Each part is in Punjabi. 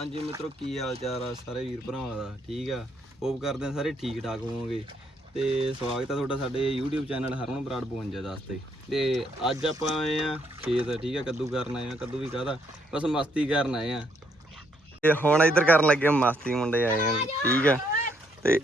ਹਾਂਜੀ ਮਿੱਤਰੋ, ਕੀ ਹਾਲ ਚਾਲ ਆ ਸਾਰੇ ਵੀਰ ਭਰਾਵਾਂ ਦਾ? ਠੀਕ ਆ? ਹੋਪ ਕਰਦੇ ਆ ਸਾਰੇ ਠੀਕ ਠਾਕ ਹੋਵੋਗੇ। ਤੇ ਸਵਾਗਤ ਆ ਤੁਹਾਡਾ ਸਾਡੇ YouTube ਚੈਨਲ ਹਰਮਨ ਬਰਾੜ 52 ਦੱਸ ਤੇ। ਤੇ ਅੱਜ ਆਪਾਂ ਆਏ ਆ ਖੇਤ, ਠੀਕ ਆ? ਕੱਦੂ ਕਰਨ ਆਏ ਆ, ਕੱਦੂ ਵੀ ਕਾਹਦਾ? ਬਸ ਮਸਤੀ ਕਰਨ ਆਏ ਆ। ਤੇ ਹੁਣ ਇੱਧਰ ਕਰਨ ਲੱਗੇ ਮਸਤੀ ਮੁੰਡੇ ਆਏ ਆ। ਠੀਕ ਆ? ਤੇ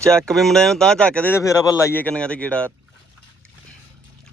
ਚੱਕ ਵੀ ਮੁੰਡਿਆਂ ਨੂੰ ਤਾਂ ਚੱਕਦੇ ਤੇ ਫਿਰ ਆਪਾਂ ਲਾਈਏ ਕੰਨੀਆਂ ਤੇ ਕੀੜਾ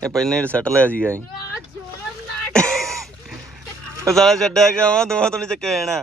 ਇਹ ਪਹਿਲਾਂ ਹੀ ਸੈੱਟ ਲਿਆ ਸੀ ਆਈ ਉਹ ਸਾਲਾ ਛੱਡਿਆ ਕਿ ਆਵਾਂ ਦੋਹਾਂ ਤੋਂ ਨਹੀਂ ਚੱਕਿਆ ਜਾਣਾ।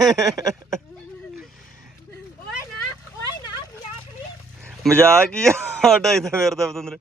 ਓਏ ਨਾ ਓਏ ਨਾ ਮਜ਼ਾਕ ਨਹੀਂ ਮਜ਼ਾਕ ਹੀ ਆ। ਸਾਡਾ ਇਦਾਂ ਫਿਰਦਾ ਪਤੰਦਰ।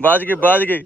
ਬਾਜ ਗਈ ਬਾਜ ਗਈ।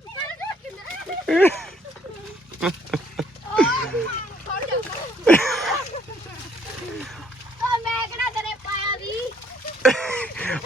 ਆ ਮੈਂ ਕਿਹੜਾ ਤੇਰੇ ਪਾਇਆ ਦੀ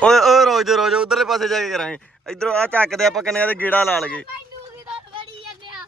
ਓਏ ਓਏ ਰੋਜ਼ ਰੋਜ਼ ਉਧਰਲੇ ਪਾਸੇ ਜਾ ਕੇ ਕਰਾਂਗੇ। ਇਧਰੋਂ ਆ ਚੱਕਦੇ ਆਪਾਂ ਕੰਨਿਆਂ ਤੇ ਗੇੜਾ ਲਾ ਲਗੇ ਮੈਨੂੰ ਕੀ ਦੱਸ ਬੜੀ ਜਾਂਦੇ ਆ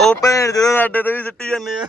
ਉਹ ਭੈਣ ਜਦੋਂ ਸਾਡੇ ਤੇ ਵੀ ਸਿੱਟੀ ਜਾਂਦੇ ਆ।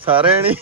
ਸਾਰੇ ਨਹੀਂ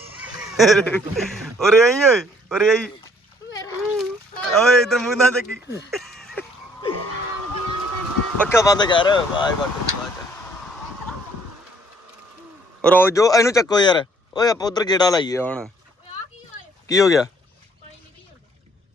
ਉਰੇ ਆਈ ਓਏ ਉਰੇ ਆਈ। ਓਏ ਇਧਰ ਮੂੰਹ ਨਾ ਚੱਕੀ ਪੱਕਾ ਬੰਦ ਕਰ। ਵਾਏ ਬੱਟ ਰੋਜ਼ ਜੋ ਇਹਨੂੰ ਚੱਕੋ ਯਾਰ। ਓਏ ਆਪਾਂ ਉਧਰ ਗੇੜਾ ਲਾਈਏ ਹੁਣ। ਆ ਕੀ ਹੋਇਆ? ਕੀ ਹੋ ਗਿਆ?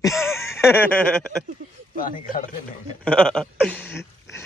ਪਾਣੀ ਨਿਕਲੀ ਜਾਂਦਾ ਪਾਣੀ ਕੱਢ ਦੇ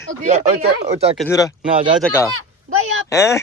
ਓਕੇ ਉਹ ਚੱਕ- ਉਹ ਚੱਕ ਜੁਰਾ ਨਾਲ ਜਾ ਚੱਕਾ। ਬਈ ਆ ਹੈ?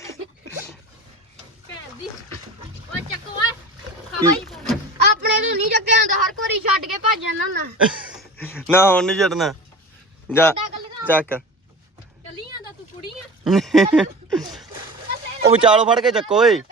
ਭੈਣ ਦੀ। ਓ ਚੱਕੋ ਓਏ। ਖਵਾਈ ਆਪਣੇ ਤੋਂ ਨਹੀਂ ਚੱਕਿਆ ਜਾਂਦਾ ਹਰ ਕੋਰੀ ਛੱਡ ਕੇ ਭੱਜ ਜਾਂਦਾ ਹੁੰਦਾ। ਨਾ ਹੁਣ ਨਹੀਂ ਛੱਡਣਾ। ਜਾ ਚੱਕ। ਚੱਲੀ ਜਾਂਦਾ ਤੂੰ ਕੁੜੀ ਆ। ਉਹ ਵਿਚਾਲੋ ਫੜ ਕੇ ਚੱਕੋ ਓਏ।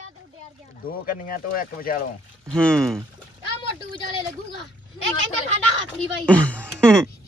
ਦੋ ਕੰਨੀਆਂ ਤੋਂ ਇੱਕ ਵਿਚਾਲੋਂ। ਹੂੰ। ਆ ਮੋਟੂ ਵਿਚਾਲੇ ਲੱਗੂਗਾ। ਇਹ ਕਹਿੰਦੇ ਸਾਡਾ ਹੱਥ ਨਹੀਂ ਬਾਈ।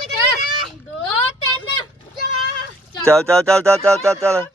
ਚੱਲ ਕਰ ਦੋ ਤਿੰਨ। ਚੱਲ ਚੱਲ ਚੱਲ ਚੱਲ ਚੱਲ ਚੱਲ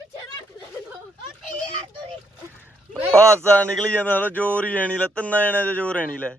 ਹਾਸਾ ਨਿਕਲੀ ਜਾਂਦਾ ਹਲੋ ਜ਼ੋਰ ਹੀ ਐਣੀ ਲੈ ਤਿੰਨਾਂ ਜਣਿਆਂ 'ਚ ਜ਼ੋਰ ਐਣੀ ਲੈ।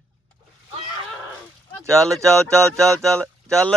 ਚੱਲ ਚੱਲ ਚੱਲ ਚੱਲ ਚੱਲ ਚੱਲ।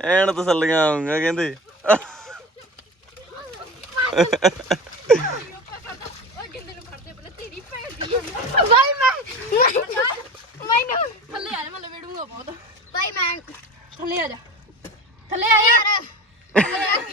ਐਨ ਤਸੱਲੀਆਂ ਆਉਂਗਾ ਕਹਿੰਦੇ। ਬਾਈ ਮੈਂ ਮੈਨੂੰ ਥੱਲੇ ਆ ਜਾ ਮੈਂ ਲਵੇੜੂਗਾ ਬਹੁਤ ਬਾਈ ਮੈਂ ਥੱਲੇ ਆ ਜਾ ਥੱਲੇ ਆ ਯਾਰ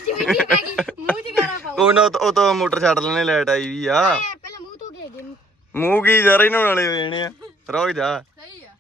ਜਿਵੇਂ ਪੈ ਗਈ ਮੂੰਹ ਚ ਗਾਰਾ ਪਾਉ ਕੋਈ ਨਾ ਉਹ ਤੋਂ- ਉਹ ਤੋਂ ਮੋਟਰ ਛੱਡ ਲੈਣੇ ਲਾਈਟ ਆਈ ਵੀ ਆ। ਪਹਿਲਾਂ ਮੂੰਹ ਧੋ ਕੇ ਗਏ ਮੂੰਹ ਕੀ ਜ਼ਰਾ ਹੀ ਨਹਾਉਣ ਵਾਲੇ ਹੋ ਜਾਣੇ ਆ। ਰੁਕ ਜਾ। ਸਹੀ ਆ।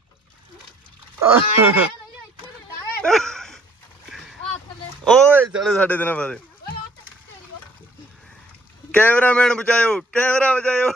ਆ ਥੱਲੇ ਓਏ ਚਲੇ ਸਾਡੇ ਦਿਨਾਂ ਬਾਅਦ। ਓਏ ਆ ਤੇਰੀ ਉਹ ਕੈਮਰਾਮੈਨ ਬਚਾਇਓ ਕੈਮਰਾ ਬਚਾਇਓ।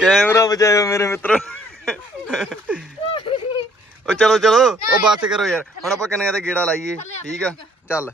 ਕੈਮਰਾ ਬਚਾਇਓ ਮੇਰੇ ਮਿੱਤਰੋ। ਉਹ ਚਲੋ ਚਲੋ। ਉਹ ਬੱਸ ਕਰੋ ਯਾਰ। ਹੁਣ ਆਪਾਂ ਕੰਨਿਆਂ ਤੇ ਗੇੜਾ ਲਾਈਏ? ਠੀਕ ਆ? ਚੱਲ।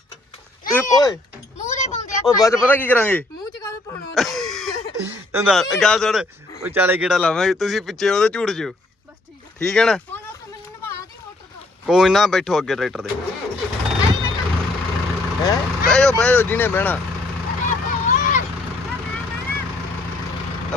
ਤੇ ਓਏ ਮੂੰਹ ਦੇ ਪਾਉਂਦੇ ਆ ਓਏ ਬਾਅਦ ਚ ਪਤਾ ਕੀ ਕਰਾਂਗੇ? ਮੂੰਹ ਚ ਕਾਹਦੇ ਪਾਉਣਾ ਤੈਨੂੰ ਗੱਲ ਸੁਣ। ਉਹ ਚਾਲੇ ਗੇੜਾ ਲਾਵਾਂਗੇ। ਤੁਸੀਂ ਪਿੱਛੇ ਉਹਦੇ ਝੂੜ ਜਿਓ। ਬਸ ਠੀਕ ਆ। ਠੀਕ ਹੈ ਨਾ? ਹੁਣ ਉਹ ਤਾਂ ਮੈਨੂੰ ਨਵਾ ਦੀ ਮੋਟਰ ਤੋਂ। ਕੋਈ ਨਾ ਬੈਠੋ ਅੱਗੇ ਟਰੈਕਟਰ ਦੇ ਐਵੇਂ ਬੈਠਾ। ਹੈ ਬਹਿਓ ਬਹਿਓ ਜਿਹਨੇ ਬਹਿਣਾ।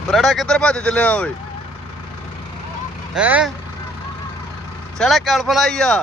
ਬਰਾੜਾ ਕਿੱਧਰ ਭੱਜ ਚੱਲਿਆ ਓਏ? ਹੈ? ਸਾਲਾ ਕਲਫਲਾਈ ਆ।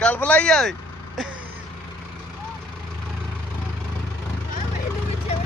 ਕਲਫਲਾਈ ਆ ਓਏ।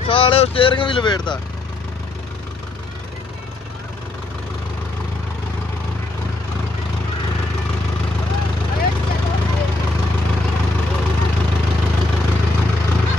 ਸਾਲੇ ਉਹ ਸਟੀਅਰਿੰਗ ਵੀ ਲਵੇੜਦਾ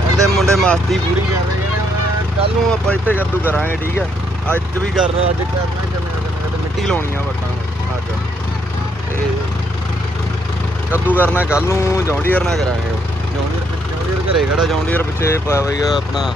ਮੁੰਡੇ ਮੁੰਡੇ ਮਸਤੀ ਪੂਰੀ ਕਰ ਰਹੇ ਨੇ ਕੱਲ ਨੂੰ ਆਪਾਂ ਇੱਥੇ ਕੱਦੂ ਕਰਾਂਗੇ, ਠੀਕ ਆ? ਅੱਜ ਵੀ ਕਰਨਾ, ਅੱਜ ਕਰਨਾ ਕਰਨਾ ਤੇ ਮਿੱਟੀ ਲਾਉਣੀ ਆ ਵੱਟਾਂ ਤੇ ਕੱਦੂ ਕਰਨਾ ਕੱਲ ਨੂੰ ਜੌਂਡੀਅਰ ਨਾਲ ਕਰਾਂਗੇ ਜੌਂਡੀਅਰ ਜੌਂਡੀਅਰ ਘਰੇ ਖੜਾ, ਜੌਂਡੀਅਰ ਪਿੱਛੇ ਪਾਇਆ ਹੋਈਗਾ ਆਪਣਾ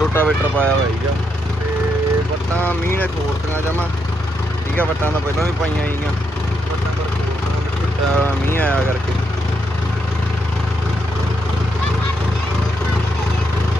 ਰੋਟਾਵੇਟਰ ਪਾਇਆ ਹੋਇਆ ਸੀਗਾ। ਤੇ ਵੱਟਾਂ, ਮੀਂਹ ਨੇ ਖੋਰਤੀਆਂ ਜਮਾ। ਠੀਕ ਆ, ਵੱਟਾਂ ਤਾਂ ਪਹਿਲਾਂ ਵੀ ਪਾਈਆਂ ਸੀਗੀਆਂ। ਵੱਟਾਂ ਪਰ ਖੋਰਤੀਆਂ ਮੀਂਹ ਆਇਆ ਕਰਕੇ।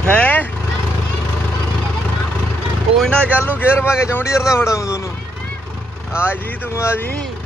ਹੈ? ਕੋਈ ਨਾ ਕੱਲ ਨੂੰ ਗੇਅਰ ਪਾ ਕੇ ਜੌਂਡੀਅਰ ਦਾ ਫੜਾਉਂ ਤੁਹਾਨੂੰ। ਆ ਜੀ ਤੂੰ ਆ ਜੀ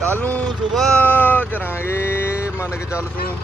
ਕੱਲ ਨੂੰ ਸਵੇਰ ਕਰਾਂਗੇ ਮੰਨ ਕੇ ਚੱਲ ਤੂੰ।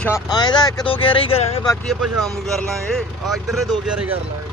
ਸ਼ਾ ਐਂ ਦਾ ਇੱਕ ਦੋ ਗੇਰੇ ਹੀ ਕਰਾਂਗੇ ਬਾਕੀ ਆਪਾਂ ਸ਼ਾਮ ਨੂੰ ਕਰ ਲਾਂਗੇ। ਆ ਇੱਧਰ ਦੇ ਗੇਰੇ ਕਰ ਲਾਂਗੇ।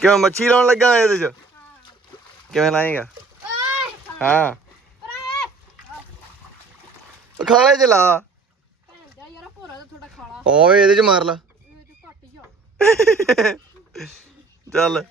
ਕਿਉਂ ਮੱਛੀ ਲਾਉਣ ਲੱਗਾ ਇਹਦੇ ਚ? ਕਿਵੇਂ ਲਾਏਗਾ? ਹਾਂ। ਖਾਲੇ ਚ ਲਾ ਭੈਣ ਦਾ ਯਾਰ ਭੋਰਾ ਦਾ ਤੁਹਾਡਾ ਖਾਲਾ ਓਏ ਇਹਦੇ ਚ ਮਾਰ ਲਾ। ਚੱਲ।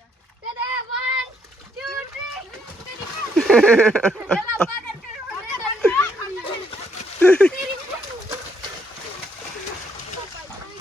ਤੇ ਦੇ 1 2 3 ਚੱਲ ਆਪਾਂ ਕਰਕੇ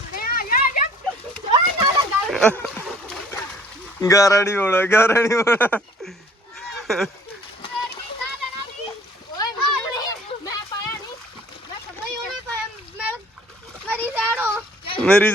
ਤੇਰੀ ਆ ਯਾ ਯਾ ਓਏ ਨਾ ਲਗਾ ਗਾਰਾ ਨਹੀਂ ਹੋਣਾ ਗਾਰਾ ਨਹੀਂ ਹੋਣਾ ਓਏ ਮੈਂ ਪਾਇਆ ਨਹੀਂ ਮੈਂ ਖੜਾ ਹੀ ਉਹਨੇ ਪਾਇਆ ਮੈਂ ਮਰੀ ਜਾੜੋ ਮੇਰੀ ਸਾਈਡ ਅਰੇ ਅਰੇ ਮੈਂ ਕਰ ਨਹੀਂ ਪਾਣਾ ਐਨੇ ਮੇਰੇ ਤੇ ਪਾਇਆ ਵੱਟ ਥੋੜੀ ਖਾਰਨੀ ਤੁਹਾਡੀ ਮੇਰੀ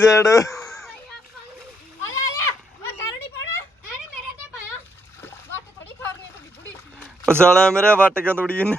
ਉਹ ਸਾਲਾ ਮੇਰਾ ਵੱਟ ਕਿਉਂ ਤੋੜੀ ਇਹਨੇ?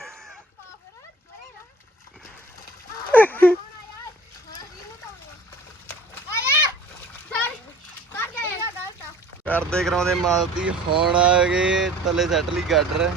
ਕਰਦੇ ਕਰਾਉਂਦੇ ਮਾਲਤੀ, ਹੁਣ ਆ ਗਏ ਥੱਲੇ ਸੈੱਟ ਲਈ ਗਾਡਰ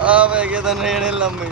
ਆ ਪੈ ਗਏ ਤਾਂ ਨੇੜੇ ਲੰਮੇ।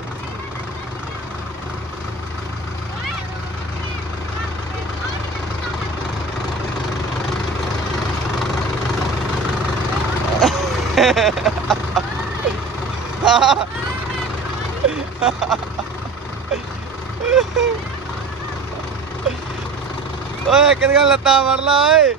ਓਏ ਕਿਹਦੀਆਂ ਲੱਤਾਂ ਫੜ ਲਾ ਓਏ।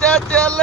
ਚੱਲ। ਚੱਲ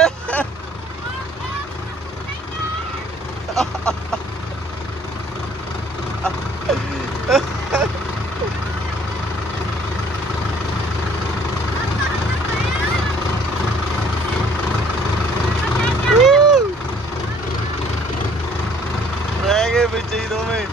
ਰਹਿ ਗਏ ਵਿੱਚ ਹੀ ਦੋਵੇਂ।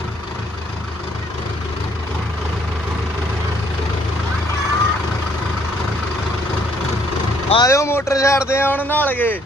ਆਇਓ ਮੋਟਰ ਛੱਡਦੇ ਆ ਹੁਣ ਨਾਲ ਗਏ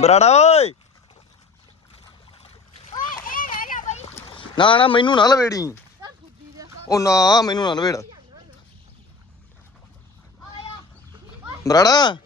ਬਰਾੜਾ ਓਏ। ਨਾ ਨਾ, ਮੈਨੂੰ ਨਾ ਲਵੇੜੀ। ਉਹ ਨਾ, ਮੈਨੂੰ ਨਾ ਲਵੇੜ। ਬਰਾੜਾ,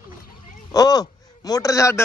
ਓ, ਮੋਟਰ ਛੱਡ।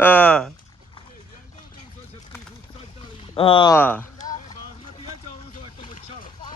ਹਾਂ। ਹਾਂ।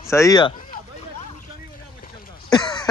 ਸਹੀ ਆ।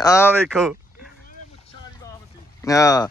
ਆ ਵੇਖੋ। ਹਾਂ।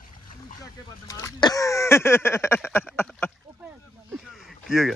ਕੀ ਹੋ ਗਿਆ?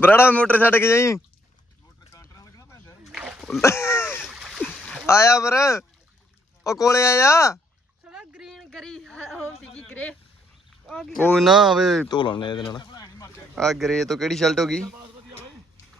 ਬਰਾੜਾ ਮੋਟਰ ਛੱਡ ਕੇ ਜਾਈ? ਆਇਆ ਫਿਰ। ਉਹ ਕੋਲੇ ਆਇਆ? ਸਵਾ ਗ੍ਰੀਨ ਗਰੀ ਉਹ ਸੀਗੀ ਗ੍ਰੇ ਕੋਈ ਨਾ ਆਵੇ ਧੋ ਲਾਣੇ ਇਹਦੇ ਨਾਲ। ਆ ਗਰੇ ਤੋਂ ਕਿਹੜੀ ਸ਼ਰਟ ਹੋ ਗਈ?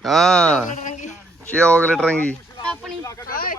ਹਾਂ। ਰੰਗੀ ਚਾਕਲੇਟ ਰੰਗੀ। ਆਪਣੀ।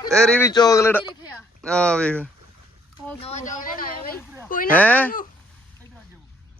ਤੇਰੀ ਵੀ ਚਾਕਲੇਟ ਲਿਖਿਆ? ਆ ਵੇਖ। ਨਵਾਂ ਜੌੜੇ ਆਇਆ ਬਈ ਕੋਈ ਨਾ ਹੈ?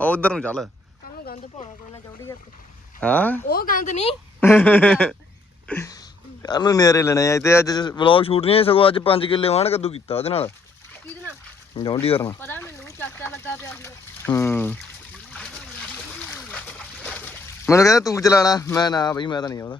ਉਧਰ ਨੂੰ ਚੱਲ। ਨੂੰ ਗੰਦ ਪਾਉਣਾ ਕੋਈ ਨਾ ਜੌੜੀ ਜੱਤ ਹਾਂ? ਉਹ ਗੰਦ ਨਹੀਂ ਕੱਲ ਨੂੰ ਨੇਰੇ ਲੈਣੇ ਆ। ਤੇ ਅੱਜ ਵਲੌਗ ਸ਼ੂਟ ਨਹੀਂ ਸਗੋਂ ਅੱਜ 5 ਕਿੱਲੇ ਵਾਣ ਕੱਦੂ ਕੀਤਾ ਉਹਦੇ ਨਾਲ। ਕਿਹਦੇ ਨਾਲ? ਜੌਂਡੀ ਕਰਨਾ ਪਤਾ ਮੈਨੂੰ ਚਾਚਾ ਲੱਗਾ ਪਿਆ ਸੀ। ਹੂੰ। ਮੈਨੂੰ ਕਹਿੰਦਾ ਤੂੰ ਚਲਾਣਾ। ਮੈਂ ਨਾ ਬਈ ਮੈਂ ਤਾਂ ਨਹੀਂ ਆਉਂਦਾ।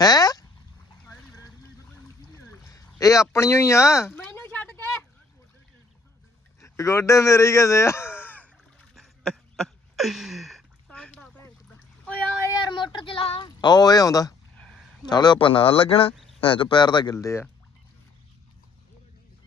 ਹੈ? ਇਹ ਆਪਣੀਆਂ ਹੀ ਆ। ਮੈਨੂੰ ਛੱਡ ਕੇ। ਗੋਡੇ ਮੇਰੇ ਹੀ ਕਿਸੇ ਆ। ਓਏ ਆ ਯਾਰ ਮੋਟਰ ਚਲਾ। ਇਹ ਆਉਂਦਾ। ਨਾਲੇ ਆਪਾਂ ਨਾਲ ਲੱਗਣਾ ਐ ਚ ਪੈਰ ਤਾਂ ਗਿੱਲੇ ਆ।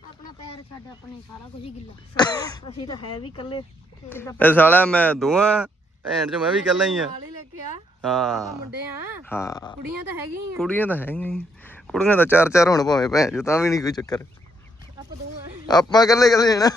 ਆਪਣਾ ਪੈਰ ਛੱਡ ਆਪਣੇ ਸਾਰਾ ਕੁਝ ਹੀ ਗਿੱਲਾ। ਅਸੀਂ ਤਾਂ ਹੈ ਵੀ ਇਕੱਲੇ। ਕਿੱਦਾਂ ਇਹ ਸਾਲਾ ਮੈਂ ਦੋਵਾਂ ਭੈਣ ਚ ਮੈਂ ਵੀ ਇਕੱਲਾ ਹੀ ਆ। ਨਾਲ ਹੀ ਲੈ ਕੇ ਆ। ਹਾਂ। ਮੁੰਡੇ ਆ। ਹਾਂ। ਕੁੜੀਆਂ ਤਾਂ ਹੈਗੀਆਂ ਹੀ ਕੁੜੀਆਂ ਤਾਂ ਹੈਗੀਆਂ ਹੀ ਕੁੜੀਆਂ ਤਾਂ ਚਾਰ ਚਾਰ ਹੁਣ ਭਾਵੇਂ ਭੈਣ ਚੋ ਤਾਂ ਵੀ ਨਹੀਂ ਕੋਈ ਚੱਕਰ। ਆ। ਆਪਾਂ ਦੋਵਾਂ ਆਪਾਂ ਇਕੱਲੇ ਇਕੱਲੇ ਨਾ।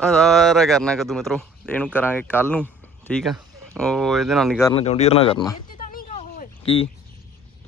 ਆ ਸਾਰਾ ਕਰਨਾ ਕਦੂ ਮਿੱਤਰੋ ਤੇ ਇਹਨੂੰ ਕਰਾਂਗੇ ਕੱਲ ਨੂੰ ਠੀਕ ਆ? ਉਹ ਇਹਦੇ ਨਾਲ ਨਹੀਂ ਕਰਨਾ ਚੌਂਡੀਰ ਨਾਲ ਕਰਨਾ। ਤੇ ਤਾਂ ਨਹੀਂ ਗਾ ਹੋਏ ਕੀ?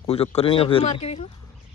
ਕੋਈ ਚੱਕਰ ਹੀ ਨਹੀਂ ਫਿਰ। ਮਾਰ ਕੇ ਵੇਖ ਲਓ।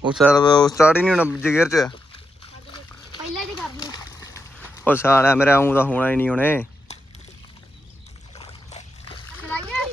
ਉਹ ਸਾਲ ਉਹ ਸਟਾਰਟ ਹੀ ਨਹੀਂ ਹੋਣਾ ਜਗੇਰ ਚ। ਪਹਿਲਾਂ ਦੀ ਕਰ ਲਈ ਉਹ ਸਾਲਾ ਮੇਰਾ ਆਉਂ ਦਾ ਹੋਣਾ ਹੀ ਨਹੀਂ ਹੁਣੇ।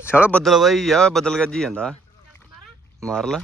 ਸਾਲਾ ਬੱਦਲ ਬਾਈ ਆ ਬੱਦਲ ਗੱਜੀ ਜਾਂਦਾ। ਮਾਰ ਲਾ।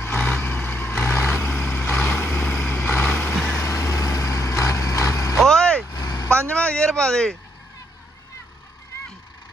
ਓਏ ਪੰਜਵਾਂ ਗੇਅਰ ਪਾ ਦੇ।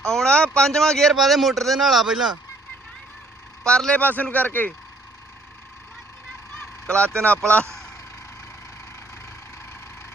ਆਉਣਾ, ਪੰਜਵਾਂ ਗੇਅਰ ਪਾ ਦੇ ਮੋਟਰ ਦੇ ਨਾਲ ਆ ਪਹਿਲਾਂ। ਪਰਲੇ ਪਾਸੇ ਨੂੰ ਕਰਕੇ। ਕਲੱਚ ਨਾਪਲਾ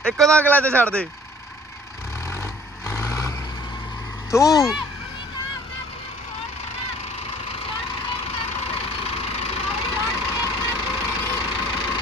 ਇੱਕੋ ਦਾ ਕਲੱਚ ਛੱਡ ਦੇ। ਥੂ।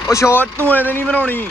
ਉਹ ਸ਼ਾਰਟ ਤੂੰ ਇਹਦੇ ਨਹੀਂ ਬਣਾਉਣੀ।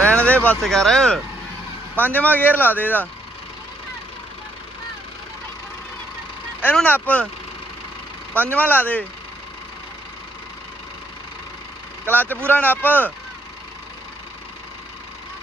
ਰਹਿਣ ਦੇ ਬਸ ਕਰ। ਪੰਜਵਾਂ ਗੇਅਰ ਲਾ ਦੇ ਇਹਦਾ। ਇਹਨੂੰ ਨੱਪ। ਪੰਜਵਾਂ ਲਾ ਦੇ। ਕਲੱਚ ਪੂਰਾ ਨੱਪ।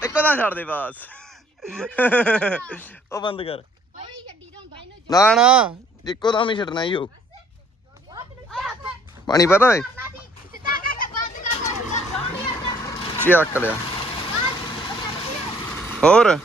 ਇੱਕੋ ਦਾ ਛੱਡ ਦੇ ਬਸ। ਉਹ ਬੰਦ ਕਰ। ਦਾ ਨਾ ਨਾ ਇੱਕੋ ਦਮ ਹੀ ਛੱਡਣਾ ਈ ਉਹ। ਪਾਣੀ ਪਤਾ ਓਏ? ਚੱਕ ਲਿਆ। ਹੋਰ?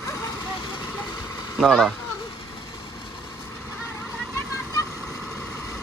ਨਾਲਾ।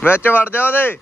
ਵਿੱਚ ਵੜ ਜਾ ਉਹਦੇ।